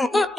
Oh,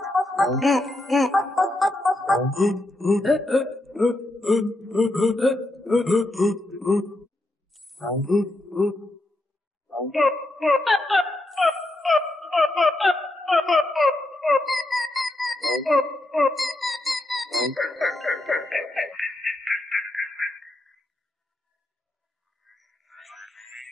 Oh,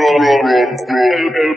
Outro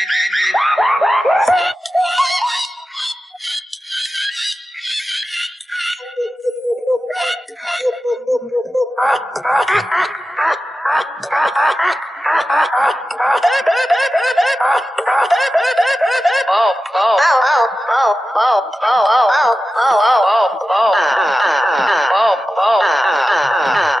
Oh oh oh oh oh oh oh oh oh oh oh ah ah ah oh oh ah ah ah.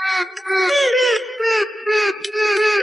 Ah ah Beep, beep, beep, beep, beep.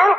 Oh,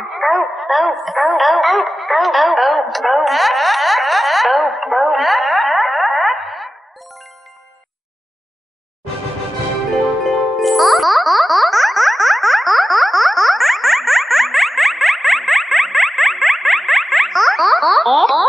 oh, oh.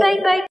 Bye bye.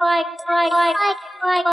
like, like, like, like, like.